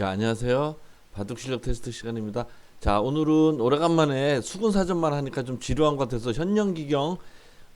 자, 안녕하세요. 바둑 실력 테스트 시간입니다. 자, 오늘은 오래간만에 수군 사전만 하니까 좀 지루한 것 같아서 현령기경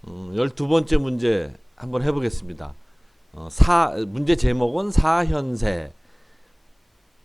음, 12번째 문제 한번 해보겠습니다. 어, 사, 문제 제목은 사현세.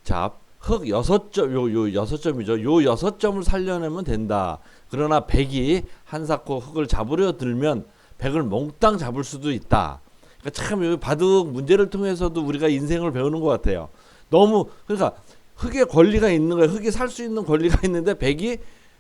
자, 흑 여섯 점, 요, 요 여섯 점이죠. 요 여섯 점을 살려내면 된다. 그러나 백이 한사코 흑을 잡으려 들면 백을 몽땅 잡을 수도 있다. 그러니까 참, 요 바둑 문제를 통해서도 우리가 인생을 배우는 것 같아요. 너무, 그러니까 흑의 권리가 있는 거예요. 흑이 살 수 있는 권리가 있는데 백이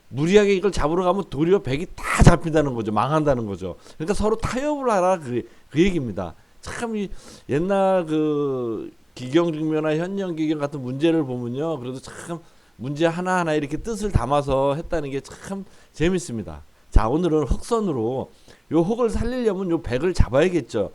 무리하게 이걸 잡으러 가면 도리어 백이 다 잡힌다는 거죠. 망한다는 거죠. 그러니까 서로 타협을 하라 그, 그 얘기입니다. 참 이 옛날 그 기경증묘나 현령기경 같은 문제를 보면요. 그래도 참 문제 하나하나 이렇게 뜻을 담아서 했다는 게 참 재밌습니다. 자, 오늘은 흑선으로 요 흑을 살리려면 요 백을 잡아야겠죠.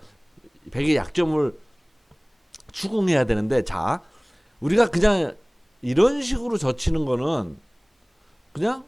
백의 약점을 추궁해야 되는데 자, 우리가 그냥 이런 식으로 젖히는 거는 그냥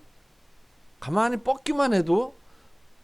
가만히 뻗기만 해도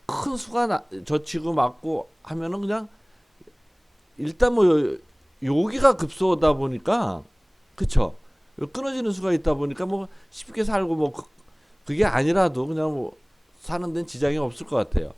큰 수가 나, 젖히고 맞고 하면은 그냥 일단 뭐 요- 여기가 급소다 보니까 그쵸 요 끊어지는 수가 있다 보니까 뭐 쉽게 살고 뭐 그, 그게 아니라도 그냥 뭐 사는 데는 지장이 없을 것 같아요.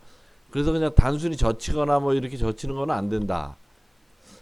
그래서 그냥 단순히 젖히거나 뭐 이렇게 젖히는 거는 안 된다.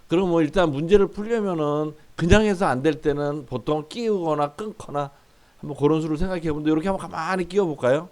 그럼 뭐 일단 문제를 풀려면은 그냥 해서 안 될 때는 보통 끼우거나 끊거나 한번 그런 수를 생각해 보는데 이렇게 한번 가만히 끼워 볼까요?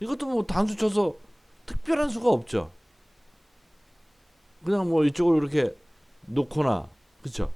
이것도 뭐 단수 쳐서 특별한 수가 없죠. 그냥 뭐 이쪽을 이렇게 놓거나 그렇죠.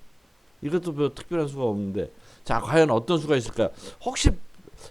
이것도 별 특별한 수가 없는데 자 과연 어떤 수가 있을까요? 혹시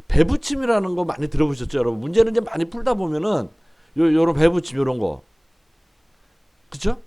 배부침이라는 거 많이 들어보셨죠, 여러분? 문제는 이제 많이 풀다 보면은 요 요런 배부침 요런 거 그쵸?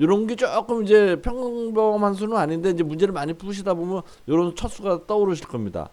이런 게 조금 이제 평범한 수는 아닌데 이제 문제를 많이 푸시다 보면 이런 첫 수가 떠오르실 겁니다.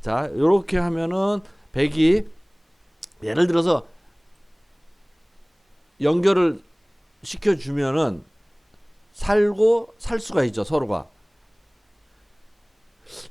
자, 이렇게 하면은 백이 예를 들어서 연결을 시켜 주면은 살고 살 수가 있죠 서로가.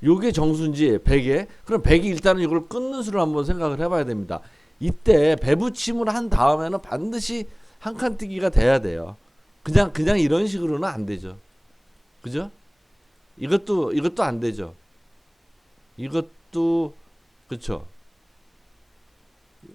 요게 정수인지 백에 그럼 백이 일단은 이걸 끊는 수를 한번 생각을 해봐야 됩니다. 이때 배부침을 한 다음에는 반드시 한칸 뛰기가 돼야 돼요. 그냥 그냥 이런 식으로는 안 되죠. 그죠? 이것도 이것도 안 되죠. 이것도 그쵸.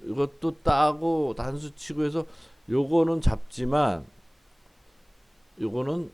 이것도 따고 단수 치고 해서 요거는 잡지만 요거는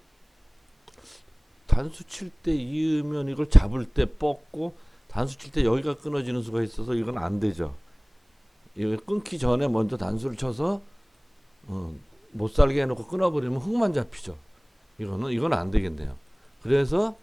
단수 칠 때 이으면 이걸 잡을 때 뻗고 단수 칠 때 여기가 끊어지는 수가 있어서 이건 안 되죠. 이거 끊기 전에 먼저 단수를 쳐서 어, 못 살게 해놓고 끊어버리면 흙만 잡히죠. 이거는 이건 안 되겠네요. 그래서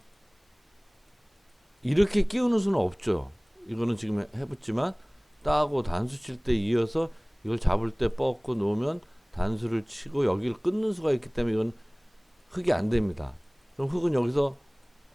이렇게 끼우는 수는 없죠. 이거는 지금 해- 해봤지만 따고 단수 칠 때 이어서 이걸 잡을 때 뻗고 놓으면 단수를 치고 여기를 끊는 수가 있기 때문에 이건 흙이 안 됩니다. 그럼 흙은 여기서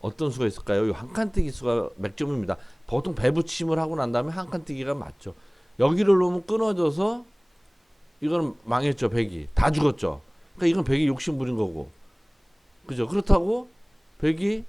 어떤 수가 있을까요? 한 칸뜨기 수가 맥점입니다. 보통 배부침을 하고 난 다음에 한 칸뜨기가 맞죠. 여기를 놓으면 끊어져서 이건 망했죠 백이 다 죽었죠. 그러니까 이건 백이 욕심 부린 거고, 그죠? 그렇다고 백이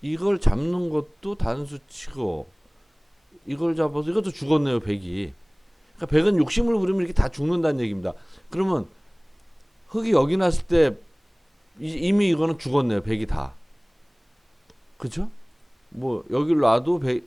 이걸 잡는 것도 단수 치고 이걸 잡아서 이것도 죽었네요 백이. 그러니까 백은 욕심을 부리면 이렇게 다 죽는다는 얘기입니다. 그러면 흙이 여기 났을 때 이- 이미 이거는 죽었네요 백이 다. 그죠? 뭐 여기를 놔도 백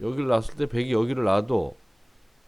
여기를 놨을 때 백이 여기를 놔도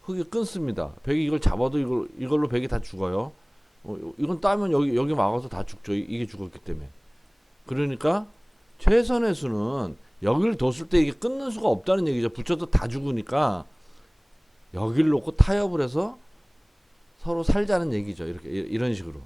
흙이 끊습니다. 백이 이걸 잡아도 이걸 이걸로 백이 다 죽어요. 어, 이건 따면 여기 여기 막아서 다 죽죠. 이- 이게 죽었기 때문에. 그러니까 최선의 수는 여기를 뒀을 때 이게 끊는 수가 없다는 얘기죠. 붙여도 다 죽으니까 여기를 놓고 타협을 해서 서로 살자는 얘기죠. 이렇게 이- 이런 식으로.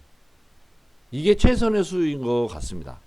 이게 최선의 수인 것 같습니다.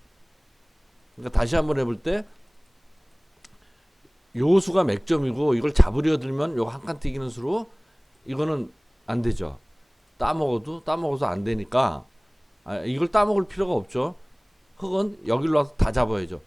그러니까 다시 한번 해볼 때 요 수가 맥점이고 이걸 잡으려 들면 요한칸 튀기는 수로 이거는 안 되죠. 따먹어도 따먹어서 안 되니까 아, 이걸 따먹을 필요가 없죠. 흑은 여기로 와서 다 잡아야죠.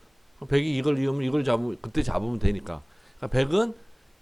백이 이걸 이으면 이걸 잡으면 그때 잡으면 되니까. 그러니까 백은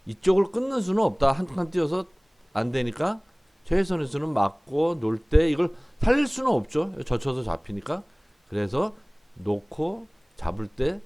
이쪽을 끊는 수는 없다. 한칸 띄어서 안 되니까 최선의 수는 맞고 놀 때 이걸 살릴 수는 없죠. 젖혀서 잡히니까. 그래서 놓고 잡을 때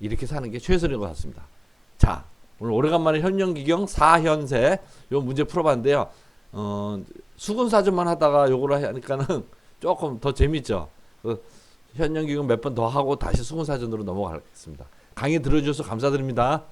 이렇게 사는 게 최선인 것 같습니다. 자, 오늘 오래간만에 현령기경 4현세 요 문제 풀어봤는데요. 어, 수군 사전만 하다가 요거를 하니까는 조금 더 재밌죠. 그 현역기금 몇번 더 하고 다시 수군 사전으로 넘어가겠습니다. 강의 들어주셔서 감사드립니다.